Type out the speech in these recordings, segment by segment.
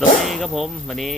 สวัสดีครับผมวันนี้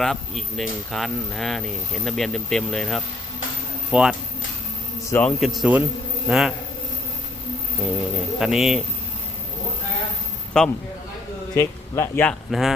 รับอีกหนึ่งคันนะฮะนี่เห็นทะเบียนเต็มๆเลยครับ Ford 2.0 นะฮะนี่นี่คันนี้ซ่อมเช็คระยะนะฮะ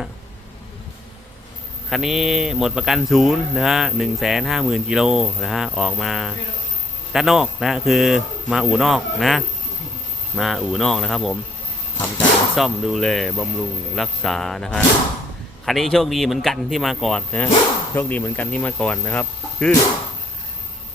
คันนี้หมดประกันศูนย์นะฮะหนึ่งแสนห้าหมื่นกิโลนะฮะออกมาด้านนอกนะคือมาอู่นอกนะ มาอู่นอกนะครับผมทำการซ่อมดูแลบำรุงรักษานะครับ คันนี้โชคดีเหมือนกันที่มาก่อนนะโชคดีเหมือนกันที่มาก่อนนะครับ คือ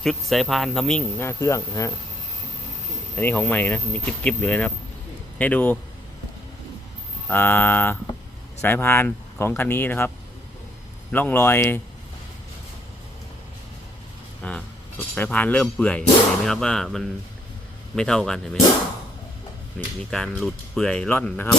ชุดสายพานทัมมิ่งหน้าเครื่องนะฮะอันนี้ของใหม่นะมีกิ๊บกิ๊บอยู่เลยนะครับ ให้ดูอ่าสายพานของคันนี้นะครับร่องรอยอ่าสายพานเริ่มเปื่อยเห็นไหมครับว่ามันไม่เท่ากันเห็นไหมนี่มีการหลุดเปื่อยล่อนนะครับ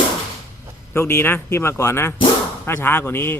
โชคดีนะที่มาก่อนนะ ถ้าช้ากว่านี้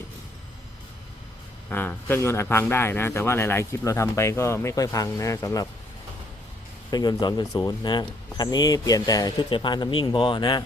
อ่า เครื่องยนต์อาจพังได้นะ แต่ว่าหลาย ๆ คลิปเราทำไปก็ไม่ค่อยพังนะสำหรับเครื่องยนต์2.0นย์นะคันนี้เปลี่ยนแต่ชุดสายพานทัมมิ่งพอนะ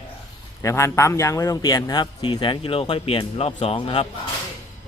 สายพานปั๊มยังไม่ต้องเปลี่ยนนะครับ400,000กิโลค่อยเปลี่ยนรอบ2นะครับ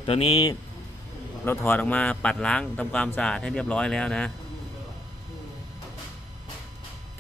ตัวนี้เราถอดออกมาปัดล้างทำความสะอาดให้เรียบร้อยแล้วนะ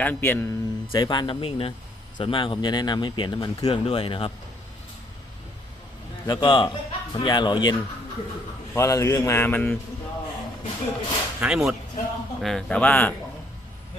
การเปลี่ยนสายพานดัมมิ่งนะส่วนมากผมจะแนะนำให้เปลี่ยนน้ำมันเครื่องด้วยนะครับ แล้วก็น้ำยาหล่อเย็นพระเรื่องมามันหายหมดอ่าแต่ว่า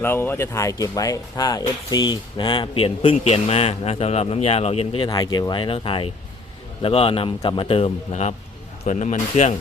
เราก็จะถ่ายเก็บไว้ถ้า FC นะฮะเปลี่ยนพึ่งเปลี่ยนมานะสำหรับน้ำยาหล่อเย็นก็จะถ่ายเก็บไว้แล้วถ่าย แล้วก็นำกลับมาเติมนะครับ ส่วนน้ำมันเครื่อง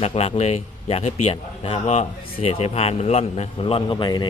หลักๆเลยอยากให้เปลี่ยนนะครับเพราะเศษสพานมันล่อนนะมันล่อนเข้าไปใน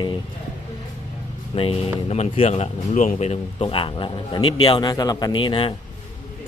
ในน้ำมันเครื่องแล้วน้ำร่วงไปตรงตรงอ่างแล้วนะแต่นิดเดียวนะสำหรับคันนี้นะฮะ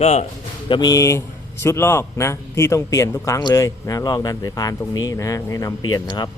ก็จะมีชุดลอกนะที่ต้องเปลี่ยนทุกครั้งเลยนะลอกดันสายพานตรงนี้นะแนะนำเปลี่ยนนะครับ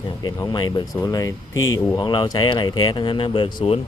เนี่ยเปลี่ยนของใหม่เบิกศูนย์เลยที่อู่ของเราใช้อะไรแท้ทั้งนั้นนะเบิกศูนย์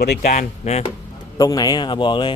บริการนะตรงไหนอะบอกเลย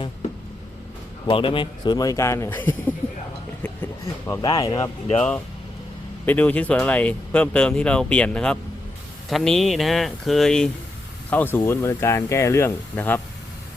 บอกได้ไหมศูนย์บริการเนี่ยบอกได้นะครับ เดี๋ยวไปดูชิ้นส่วนอะไรเพิ่มเติมที่เราเปลี่ยนนะครับคันนี้นะฮะเคยเข้าศูนย์บริการแก้เรื่องนะครับ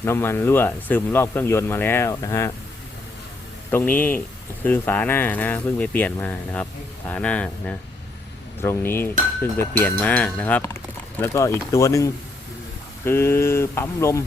น้ำมันรั่วซึมรอบเครื่องยนต์มาแล้วนะฮะตรงนี้คือฝาหน้านะเพิ่งไปเปลี่ยนมานะครับ ฝาหน้านะ ตรงนี้เพิ่งไปเปลี่ยนมานะครับ แล้วก็อีกตัวหนึ่งคือปั๊มลม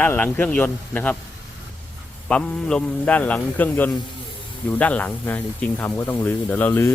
ด้านหลังเครื่องยนต์นะครับ ปั๊มลมด้านหลังเครื่องยนต์อยู่ด้านหลังนะจริงๆทำก็ต้องรื้อเดี๋ยวเรารื้อ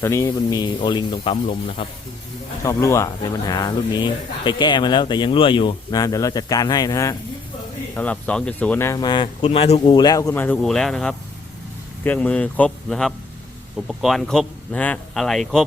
ตอนนี้มันมีโอลิงตรงปั๊มลมนะครับ ชอบรั่วเป็นปัญหารุ่นนี้ไปแก้มาแล้วแต่ยังรั่วอยู่นะเดี๋ยวเราจัดการให้นะฮะสำหรับ 2.0 นะมาคุณมาถูกอู่แล้วคุณมาถูกอู่แล้วนะครับ เครื่องมือครบนะครับ อุปกรณ์ครบนะฮะอะไรครบ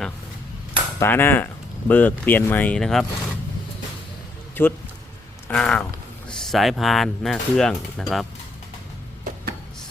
อ้าวฝาหน้าเบิกเปลี่ยนใหม่นะครับ ชุดอ้าวสายพานหน้าเครื่องนะครับ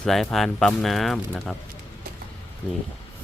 สายพานปั๊มน้ำนะครับ นี่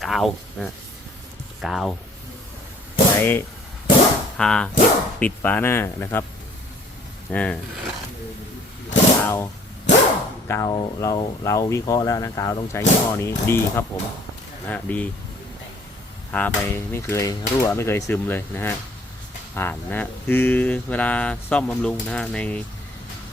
กาวนะกาว ใช้ทาปิดปิดฝาหน้านะครับอ่ากาวกาวเราเราวิเคราะห์แล้วนะกาวต้องใช้ยี่ห้อนี้ดีครับผมนะดีทาไปไม่เคยรั่วไม่เคยซึมเลยนะฮะผ่านนะฮะคือเวลาซ่อมบำรุงนะฮะใน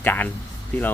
การที่เรา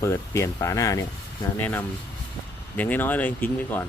เปิดเปลี่ยนฝาหน้าเนี่ยนะแนะนำอย่างน้อยๆเลยทิ้งไว้ก่อน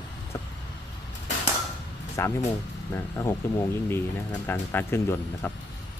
สามชั่วโมงนะถ้าหกชั่วโมงยิ่งดีนะทำการสตาร์ทเครื่องยนต์นะครับ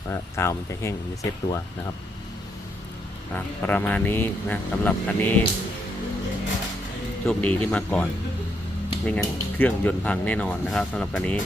ว่ากาวมันจะแห้งมันจะเซ็ตตัวนะครับประมาณนี้นะสำหรับคันนี้โชคดีที่มาก่อน ไม่งั้นเครื่องยนต์พังแน่นอนนะครับสำหรับคันนี้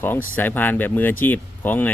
ของสายพานแบบมืออาชีพของไง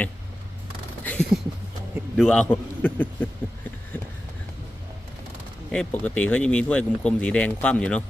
ดูเอาเอ้ปกติเขาจะมีถ้วยกลมๆสีแดงคว่ำอยู่เนาะ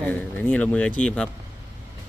เออแต่นี่เรามืออาชีพครับ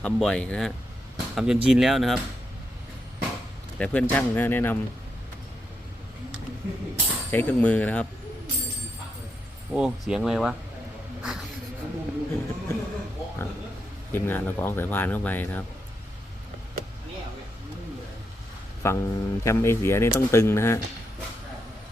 ทำบ่อยนะฮะทำจนชินแล้วนะครับ แต่เพื่อนช่างนะแนะนำใช้เครื่องมือนะครับ โอ้เสียงอะไรวะอะทีมงานเรากองสายพานเข้าไปนะครับฝั่งแคมเอเสียนี่ต้องตึงนะฮะ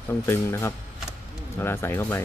ต้องตึงนะครับเวลาใส่เข้าไป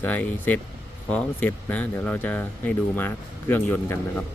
ใส่เสร็จ พร้อมเสร็จนะ เดี๋ยวเราจะให้ดูมาร์กเครื่องยนต์กันนะครับ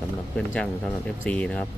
สำหรับเพื่อนช่างสำหรับ FC นะครับ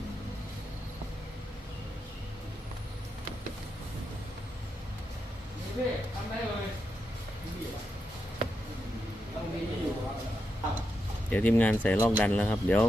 เดี๋ยวทีมงานใส่ลอกดันแล้วครับ เดี๋ยว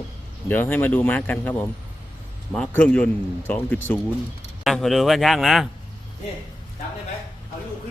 เดี๋ยวให้มาดูมาร์กกันครับผม มาร์กเครื่องยนต์ 2.0มาดูว่าช่างนะนี่จำได้ไหมเอาลูกขึ้น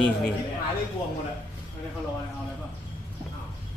นี่นี่หายเลยบวงหมดอะไม่ได้เขารอเอาอะไรป่ะ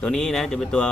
ตัวนี้นะจะเป็นตัว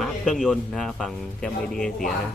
มาร์กเครื่องยนต์นะฝั่งแคมเบดีเสียนะ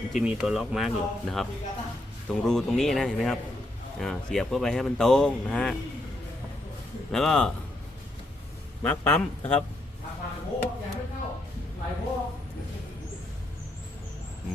มันจะมีตัวล็อกมาร์กอยู่นะครับ ตรงรูตรงนี้นะเห็นไหมครับเสียบเข้าไปให้มันตรงนะฮะแล้วก็มาร์กปั๊มนะครับ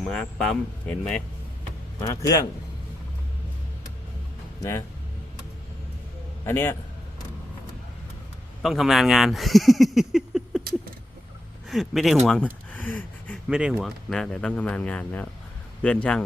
มาร์กปั๊มเห็นไหมมาร์กเครื่องนะอันเนี้ย ต้องทำงานงาน ไม่ได้ห่วง ไม่ได้ห่วงนะแต่ต้องทำงานงานนะเพื่อนช่าง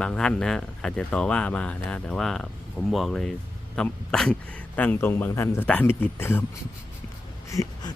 บางท่านนะอาจจะต่อว่ามานะ แต่ว่าผมบอกเลยทำตั้งตั้งตรงบางท่านสตาร์ทไม่ติดนะครับ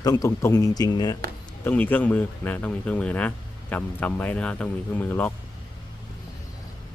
ต้องตรงตรงๆจริงๆนะต้องมีเครื่องมือนะ ต้องมีเครื่องมือนะจำจำไว้นะครับต้องมีเครื่องมือล็อก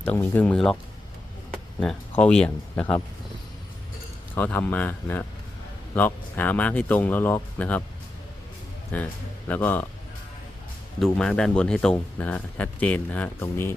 ต้องมีเครื่องมือล็อกนะข้อเหวี่ยงนะครับ เขาทำมานะ ล็อกหามาร์กให้ตรงแล้วล็อกนะครับอ่าแล้วก็ดูมาร์กด้านบนให้ตรงนะฮะชัดเจนนะฮะตรงนี้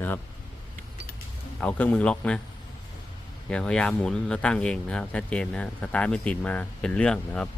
นะครับ เอาเครื่องมือล็อกนะอย่าพยายามหมุนแล้วตั้งเองนะครับ ชัดเจนนะฮะสตาร์ทไม่ติดมาเป็นเรื่องนะครับ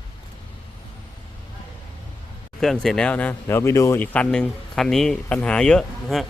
เครื่องเสร็จแล้วนะเดี๋ยวไปดูอีกคันหนึ่งคันนี้ปัญหาเยอะนะฮะ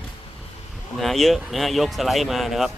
ปัญหาเยอะนะฮะยกสไลด์มานะครับ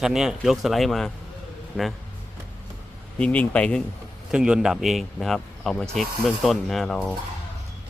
คันนี้ยกสไลด์มานะ วิ่งวิ่งไปเครื่องเครื่องยนต์ดับเองนะครับ เอามาเช็คเบื้องต้นนะเรา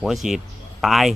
หัวฉีดตาย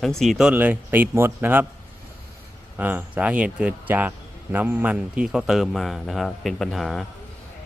ทั้ง 4 ต้นเลยติดหมดนะครับอ่าสาเหตุเกิดจากน้ำมันที่เขาเติมมานะครับเป็นปัญหา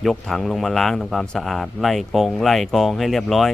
ยกถังลงมาล้างทำความสะอาด ไล่กองไล่กองให้เรียบร้อย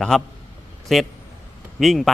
นะครับเสร็จวิ่งไป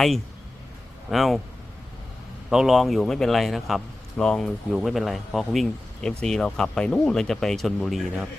เอาเราลองอยู่ไม่เป็นไรนะครับ ลองอยู่ไม่เป็นไรพอเขาวิ่ง FC เราขับไปนู่นเลยจะไปชนบุรีนะครับ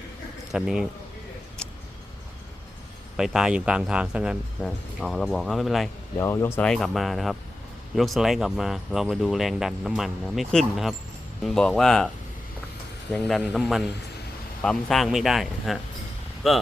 คันนี้ ไปตายอยู่กลางทางซะงั้นนะอ๋อเราบอกว่าไม่เป็นไร เดี๋ยวยกสไลด์กลับมานะครับ ยกสไลด์กลับมา เรามาดูแรงดันน้ำมันนะไม่ขึ้นนะครับ บอกว่าแรงดันน้ำมันปั๊มสร้างไม่ได้นะฮะก็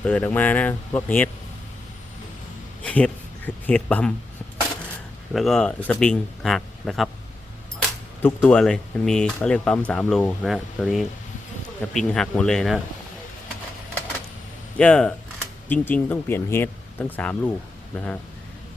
เปิดออกมานะพวกเฮดเฮดเฮดปั๊มแล้วก็สปริงหักนะครับ ทุกตัวเลยมันมีเขาเรียกปั๊มสามโลนะตัวนี้ สปริงหักหมดเลยนะเยอะจริง ๆ ต้องเปลี่ยนเฮดตั้งสามลูกนะฮะ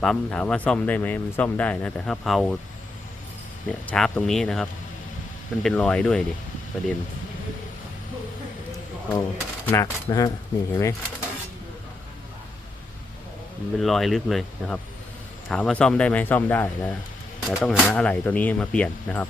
ปั๊มถามว่าซ่อมได้ไหมมันซ่อมได้นะ แต่ถ้าเผาเนี่ยชาร์ปตรงนี้นะครับ มันเป็นรอยด้วยดิประเด็นโอ้หนักนะฮะนี่เห็นไหมมันเป็นรอยลึกเลยนะครับ ถามว่าซ่อมได้ไหมซ่อมได้นะแต่ต้องหาอะไรตัวนี้มาเปลี่ยนนะครับ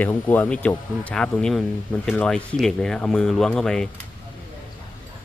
แต่ผมกลัวไม่จบมันชาร์ปตรงนี้มันมันเป็นรอยขี้เหล็กเลยนะ เอามือล้วงเข้าไป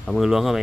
เอามือล้วงเข้าไป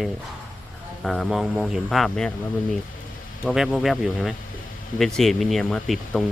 อ่ามองมองเห็นภาพเนี่ยว่ามันมีว่าแวบว่าแวบอยู่เห็นไหมมันเป็นเศษมิเนียมมาติดตรง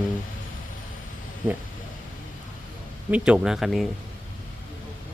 เนี่ย ไม่จบนะคันนี้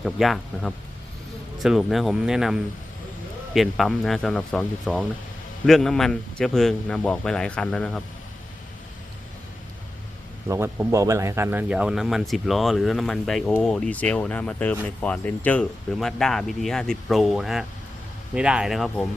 จบยากนะครับ สรุปนะผมแนะนำเปลี่ยนปั๊มนะสำหรับ 2.2 นะ เรื่องน้ำมันเชื้อเพลิงนะบอกไปหลายคันแล้วนะครับ บอกว่าผมบอกไปหลายคันนะอย่าเอาน้ำมัน 10 ล้อ หรือน้ำมันไบโอดีเซลนะมาเติมในฟอร์ดเรนเจอร์หรือ Mazda BD 50 Pro นะฮะ ไม่ได้นะครับผม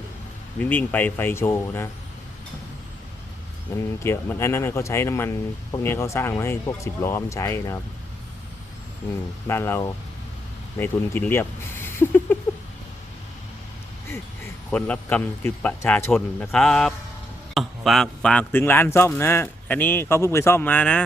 วิ่งวิ่งไปไฟโชว์นะ มันเกี่ยวมันอันนั้นเขาใช้น้ำมันพวกนี้เขาสร้างมาให้พวก 10 ล้อมันใช้นะครับ อืมบ้านเราในทุนกินเรียบ คนรับกรรมคือประชาชนนะครับฝากฝากถึงร้านซ่อมนะอันนี้เขาเพิ่งไปซ่อมมานะ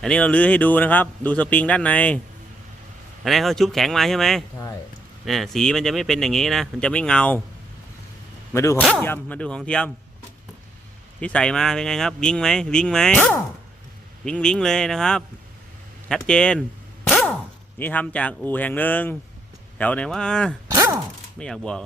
อันนี้เราลื้อให้ดูนะครับ ดูสปริงด้านใน อันนี้เขาชุบแข็งมาใช่ไหมใช่เนี่ยสีมันจะไม่เป็นอย่างนี้นะ มันจะไม่เงา มาดูของเทียม มาดูของเทียม ที่ใส่มาเป็นไงครับ วิ่งไหม วิ่งไหม วิ่งวิ่งเลยนะครับ ชัดเจน นี่ทำจากอู่แห่งหนึ่งแถวไหนวะไม่อยากบอก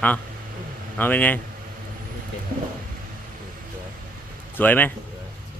เอาเอาเป็นไง สวยไหม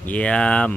เยี่ยม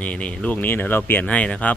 นี่นี่ลูกนี้เดี๋ยวเราเปลี่ยนให้นะครับ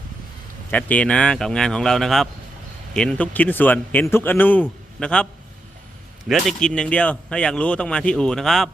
ชัดเจนนะกับงานของเรานะครับ เห็นทุกชิ้นส่วนเห็นทุกอนูนะครับเหลือจะกินอย่างเดียว ถ้าอยากรู้ต้องมาที่อู่นะครับ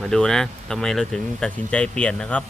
มาดูนะทำไมเราถึงตัดสินใจเปลี่ยนนะครับ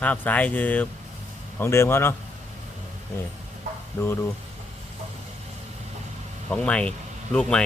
ภาพซ้ายคือของเดิมเขาเนาะนี่ดูดู ของใหม่ ลูกใหม่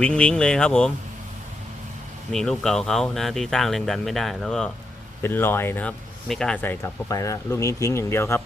วิ้งวิ้งเลยครับผม นี่ลูกเก่าเขานะที่สร้างแรงดันไม่ได้ แล้วก็เป็นรอยนะครับ ไม่กล้าใส่กลับเข้าไปแล้วลูกนี้ทิ้งอย่างเดียวครับ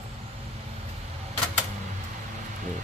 นี่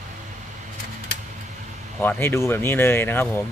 ถอดให้ดูแบบนี้เลยนะครับผม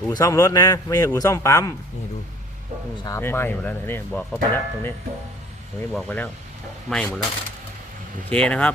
อู่ซ่อมรถนะ ไม่ใช่อู่ซ่อมปั๊มนี่ดูชาร์ปไหม้หมดแล้วเนี่ยเนี่ยบอกเขาไปแล้วตรงนี้ตรงนี้บอกไปแล้วไหม้หมดแล้วโอเคนะครับ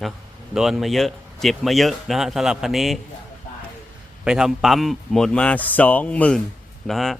เนาะโดนมาเยอะ เจ็บมาเยอะนะฮะสำหรับคันนี้ ไปทำปั๊มหมดมาสองหมื่นนะฮะ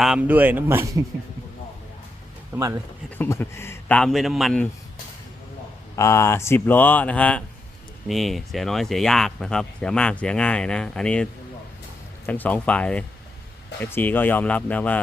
ตามด้วยน้ำมัน น้ำมันเลยน้ำมัน ตามด้วยน้ำมัน อ่าสิบล้อนะฮะ นี่เสียน้อยเสียยากนะครับ เสียมากเสียง่ายนะ อันนี้ทั้งสองฝ่ายเลย FC ก็ยอมรับนะว่า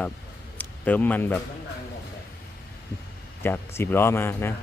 เติมมันแบบจากสิบล้อมานะ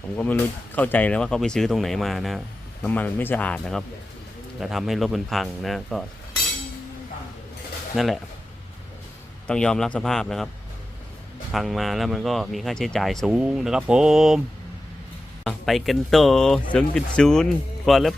ผมก็ไม่รู้เข้าใจเลยว่าเขาไปซื้อตรงไหนมานะ น้ำมันมันไม่สะอาดนะครับ จะทำให้รถมันพังนะก็ นั่นแหละ ต้องยอมรับสภาพนะครับ พังมาแล้วมันก็มีค่าใช้จ่ายสูงนะครับผมไปกันต่อศูนย์จุดศูนย์ฟอร์ดแล้ว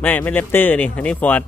ไม่ไม่เลปเตอร์นี่อันนี้ฟอร์ด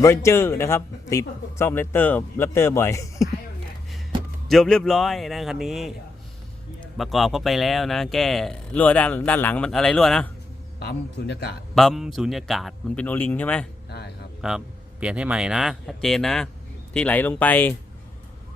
เบรเจอร์นะครับ ติดซ่อมเลตเตอร์เลตเตอร์บ่อยจบเรียบร้อยนะคันนี้ ประกอบเข้าไปแล้วนะ แก้รั่วด้านด้านหลังมันอะไรรั่วนะ ปั๊มสุญญากาศปั๊มสูญญากาศมันเป็นโอลิงใช่ไหมใช่ครับ ครับ เปลี่ยนให้ใหม่นะชัดเจนนะ ที่ไหลลงไป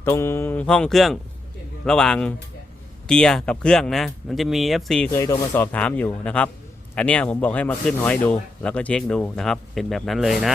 ตรงห้องเครื่องระหว่างเกียร์กับเครื่องนะ มันจะมี FC เคยโทรมาสอบถามอยู่นะครับ อันเนี้ยผมบอกให้มาขึ้นห้อยดู แล้วก็เช็คดูนะครับ เป็นแบบนั้นเลยนะ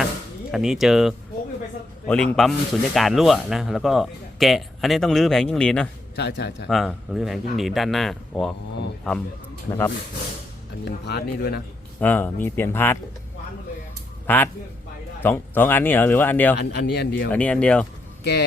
อันนี้เจอโอ้ยไปสักโอลิงปั๊มสุญญากาศรั่วนะ แล้วก็แกะ อันนี้ต้องรื้อแผงจิ้งหรีดนะ ใช่ใช่ใช่ อ่ารื้อแผงจิ้งหรีดด้านหน้าออกอ๋อทำนะครับ อันนี้พาร์ทนี่ด้วยนะ เออ มีเปลี่ยนพาร์ทพาร์ทสองสองอันนี่เหรอหรือว่าอันเดียว อันอันนี้อันเดียว อันนี้อันเดียว แก้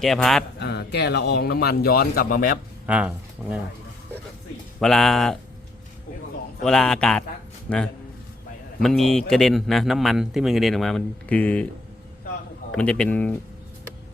แก้พาร์ทอ่าแก้ละอองน้ำมันย้อนกลับมาแมปอ่าว่าไงเวลาเวลาอากาศนะ มันมีกระเด็นนะน้ำมันที่มันกระเด็นออกมา มันคือ มันจะเป็น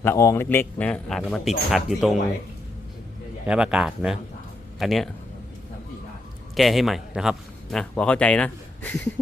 ละอองเล็กๆ นะอาจจะมาติดขัดอยู่ตรงแอปอากาศนะ อันเนี้ย แก้ให้ใหม่นะครับนะพอเข้าใจนะ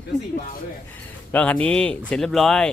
เดี๋ยวสี่วาล์วด้วยก็คันนี้เสร็จเรียบร้อย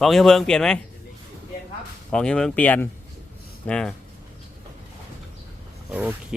กองเชื้อเพลิงเปลี่ยนไหมเรียนครับกองเชื้อเพลิงเปลี่ยนนะโอเค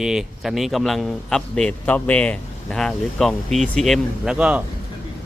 คันนี้กำลังอัปเดตซอฟต์แวร์นะฮะหรือกล่อง PCM แล้วก็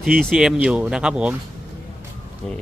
TCM อยู่นะครับผมนี่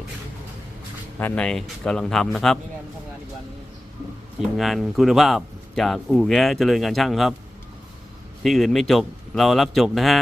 ท่านในกำลังทำนะครับมีงานทำงานอีกวันนึงทีมงานคุณภาพจากอู่แง้เจริญงานช่างครับ ที่อื่นไม่จบเรารับจบนะฮะ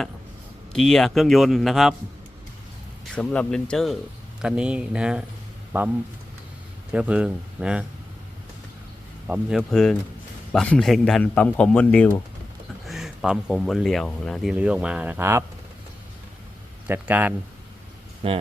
เกียร์เครื่องยนต์นะครับสำหรับเรนเจอร์คันนี้นะฮะ ปั๊มเชื้อเพลิงนะ ปั๊มเชื้อเพลิง ปั๊มแรงดัน ปั๊มคอมมอนดิวปั๊มคอมมอนเหลียวนะที่ลื้อออกมานะครับ จัดการนะ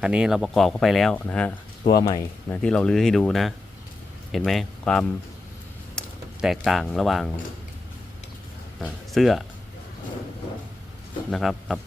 คันนี้เราประกอบเข้าไปแล้วนะฮะ ตัวใหม่นะที่เราลื้อให้ดูนะ เห็นไหมความแตกต่างระหว่าง เสื้อนะครับกับ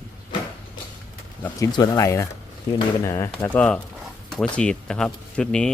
กับชิ้นส่วนอะไรนะที่มันมีปัญหา แล้วก็หัวฉีดนะครับ ชุดนี้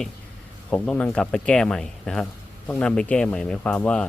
ผมต้องนำกลับไปแก้ใหม่นะครับ ต้องนำไปแก้ใหม่หมายความว่า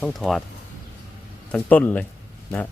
ต้องถอดทั้งต้นเลยนะ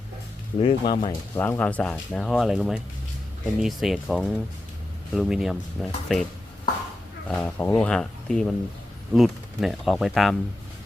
รื้อมาใหม่ล้างความสะอาดนะเพราะอะไรรู้ไหมมันมีเศษของอลูมิเนียมนะเศษอของโลหะที่มันหลุดเนี่ยออกไปตาม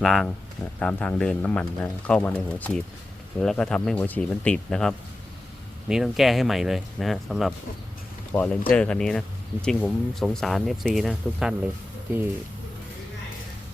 รางนะตามทางเดินน้ำมันนะเข้ามาในหัวฉีด แล้วก็ทำให้หัวฉีดมันติดนะครับ นี้ต้องแก้ให้ใหม่เลยนะสำหรับฟอร์เรนเจอร์คันนี้นะจริงๆผมสงสาร FC นะทุกท่านเลยที่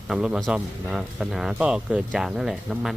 นำรถมาซ่อมนะปัญหาก็เกิดจากนั่นแหละน้ำมัน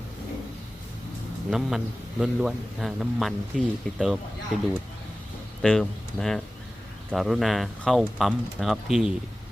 น้ำมันล้วนๆนะน้ำมันที่ไปเติมไปดูดเติมนะฮะกรุณาเข้าปั๊มนะครับที่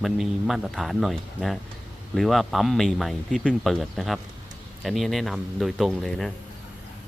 มันมีมาตรฐานหน่อยนะฮะ หรือว่าปั๊มใหม่ๆที่เพิ่งเปิดนะครับอันนี้แนะนำโดยตรงเลยนะ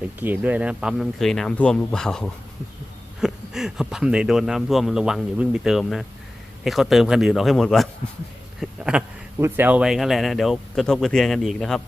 สังเกตด้วยนะ ปั๊มนั้นเคยน้ำท่วมหรือเปล่าปั๊มไหนโดนน้ำท่วมมันระวังอย่าเพิ่งไปเติมนะให้เขาเติมคันอื่นออกให้หมดก่อนพูดแซวไปงั้นแหละนะเดี๋ยวกระทบกระเทือนกันอีกนะครับ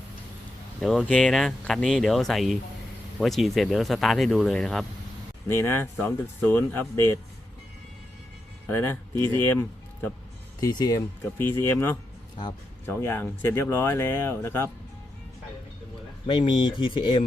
เดี๋ยวโอเคนะคันนี้เดี๋ยวใส่หัวฉีดเสร็จเดี๋ยวสตาร์ทให้ดูเลยนะครับ นี่นะ 2.0 อัปเดต อะไรนะ TCM กับ TCM กับ PCM เนาะครับ สองอย่างเสร็จเรียบร้อยแล้วนะครับ ไม่มี TCM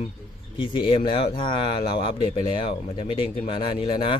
TCM แล้วถ้าเราอัปเดตไปแล้ว มันจะไม่เด้งขึ้นมาหน้านี้แล้วนะ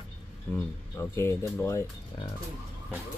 อืมโอเคเรียบร้อยอ่า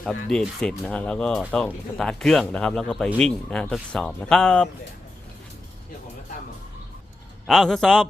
อัปเดตเสร็จนะฮะแล้วก็ต้องสตาร์ทเครื่องนะครับ แล้วก็ไปวิ่งนะฮะทดสอบนะครับเอาทดสอบ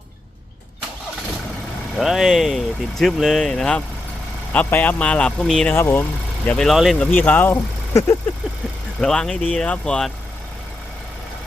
เฮ้ยติดชึมเลยนะครับอัพไปอัพมาหลับก็มีนะครับผมอย่าไปล้อเล่นกับพี่เขา ระวังให้ดีนะครับฟอร์ด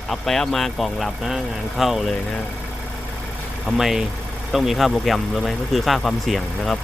อัพไปอัพมากล่องหลับนะ งานเข้าเลยนะทำไมต้องมีค่าโปรแกรมรู้ไหมก็คือค่าความเสี่ยงนะครับ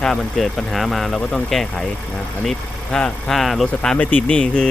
ถ้ามันเกิดปัญหามาเราก็ต้องแก้ไขนะอันนี้ถ้าถ้ารถสตาร์ทไม่ติดนี่คือ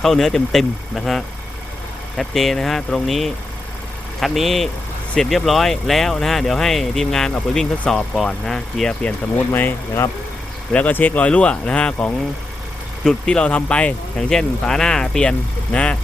เข้าเนื้อเต็มๆนะฮะชัดเจนนะฮะตรงนี้คันนี้เสร็จเรียบร้อยแล้วนะฮะเดี๋ยวให้ทีมงานออกไปวิ่งทดสอบก่อนนะเกียร์เปลี่ยนสมูทไหมนะครับ แล้วก็เช็ครอยรั่วนะฮะของ จุดที่เราทำไป อย่างเช่นฝาหน้าเปลี่ยนนะ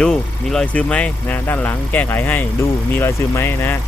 ดูมีรอยซึมไหมนะด้านหลังแก้ไขให้ดูมีรอยซึมไหมนะ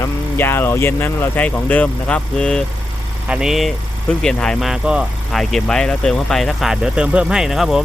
น้ำยาหล่อเย็นนั้นเราใช้ของเดิมนะครับ คือคันนี้เพิ่งเปลี่ยนถ่ายมาก็ถ่ายเก็บไว้แล้วเติมเข้าไปถ้าขาดเดี๋ยวเติมเพิ่มให้นะครับผม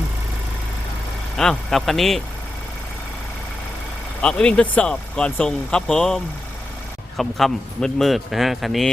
อ้าวกลับคันนี้ออกไปวิ่งทดสอบก่อนส่งครับผมค่ำค่ำมืดมืดๆนะฮะคันนี้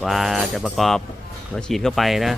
กว่าจะประกอบเราฉีดเข้าไปนะ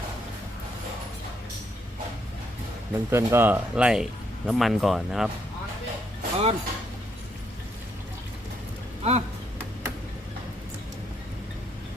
เบื้องต้นก็ไล่น้ำมันก่อนนะครับออนอะ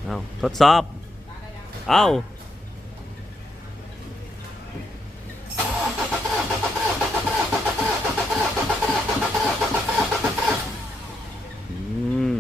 เอาทดสอบ เอาอืม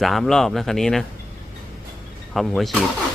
สามรอบนะคันนี้นะทำหัวฉีดส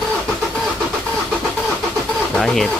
าเหตุ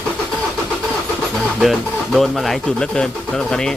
เดินโดนมาหลายจุดแล้วเกินสำหรับคันนี้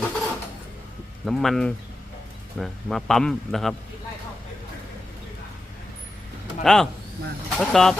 น้ำมันนะมาปั๊มนะครับเอามาทดสอบ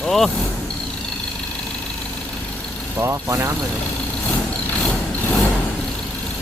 โอ้ขอขอน้ำหน่อย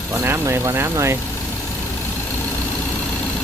ขอน้ำหน่อยขอน้ำหน่อย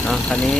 อะคันนี้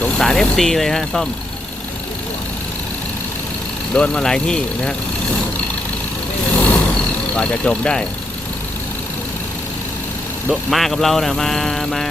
สงสาร FC เลยฮะซ่อม โดนมาหลายที่นะฮะกว่าจะจบได้ มากับเรานะมามา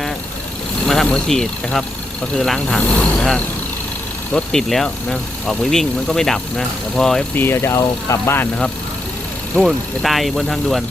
มาทำหัวฉีดนะครับ ก็คือล้างถังนะฮะรถติดแล้วนะออกไปวิ่งมันก็ไม่ดับนะแต่พอ FC เราจะเอากลับบ้านนะครับนู่นไปตายบนทางด่วน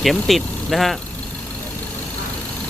เข็มติดนะฮะ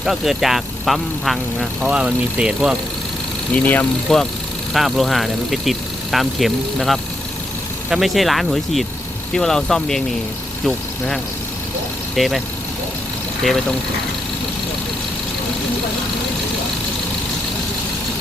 ก็เกิดจากปั๊มพังนะเพราะว่ามันมีเศษพวกมีเนียมพวกคราบโลหะเนี่ยมันไปติดตามเข็มนะครับ ถ้าไม่ใช่ร้านหัวฉีด ที่ว่าเราซ่อมเองนี่จุกนะฮะเทไปเทไปตรง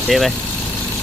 เทไป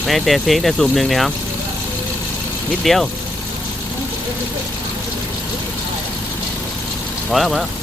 ไม่แต่เทแต่สูบหนึ่งนี่ครับ นิดเดียวพอแล้วพอแล้ว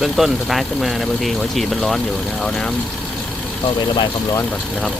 เบื้องต้นสตาร์ทขึ้นมานะบางทีหัวฉีดมันร้อนอยู่นะเอาน้ำเข้าไประบายความร้อนก่อนนะครับ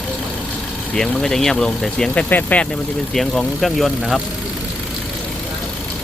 เสียงมันก็จะเงียบลง แต่เสียงแฟดแฟดแฟดเนี่ยมันจะเป็นเสียงของเครื่องยนต์นะครับ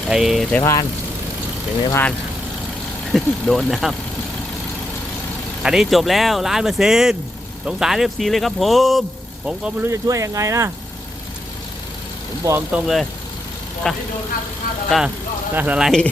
ไอสายพานเสียงสายพานโดนนะครับอันนี้จบแล้วล้านเปอร์เซ็นต์สงสารเอฟซีเลยครับผม ผมก็ไม่รู้จะช่วยยังไงนะ ผมบอกตรงเลย ก็ก็ก็สไลด์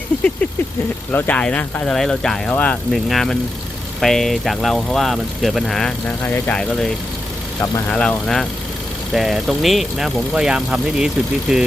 เราจ่ายนะค่าสไลด์เราจ่ายเพราะว่าหนึ่งงานมันไปจากเราเพราะว่ามันเกิดปัญหานะค่าใช้จ่ายก็เลยกลับมาหาเรานะ แต่ตรงนี้นะผมก็พยายามทำให้ดีที่สุดก็คือ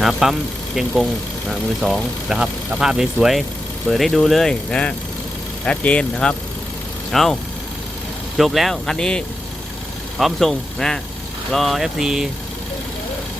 หาปั๊มเชียงกงนะมือสองนะครับสภาพสวยๆเปิดให้ดูเลยนะชัดเจนนะครับเอาจบแล้วคันนี้พร้อมส่งนะรอ FC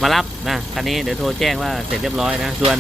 มารับนะคันนี้เดี๋ยวโทรแจ้งว่าเสร็จเรียบร้อยนะ ส่วน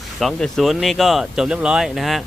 2.0 นี่ก็จบเรียบร้อยนะฮะ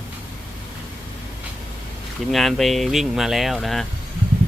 ทีมงานไปวิ่งมาแล้วนะฮะ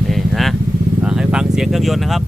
นี่นะให้ฟังเสียงเครื่องยนต์นะครับ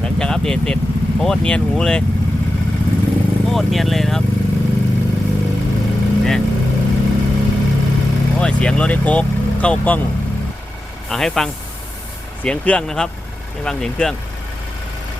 หลังจากอัปเดตเสร็จโคตรเนียนหูเลยโคตรเนียนเลยนะครับเนี่ยโอ้ยเสียงรถได้โคกเข้ากล้องเอาให้ฟังเสียงเครื่องนะครับ ให้ฟังเสียงเครื่อง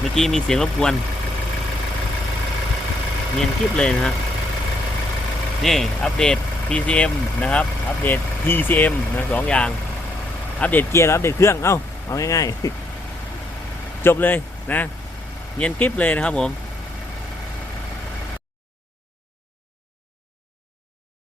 เมื่อกี้มีเสียงรบกวนเนียนคลิปเลยนะฮะนี่อัปเดต PCM นะครับ อัปเดต PCM นะสองอย่าง อัปเดตเกียร์อัปเดตเครื่อง เอ้า เอาง่ายๆ จบเลยนะเนียนคลิปเลยนะครับผม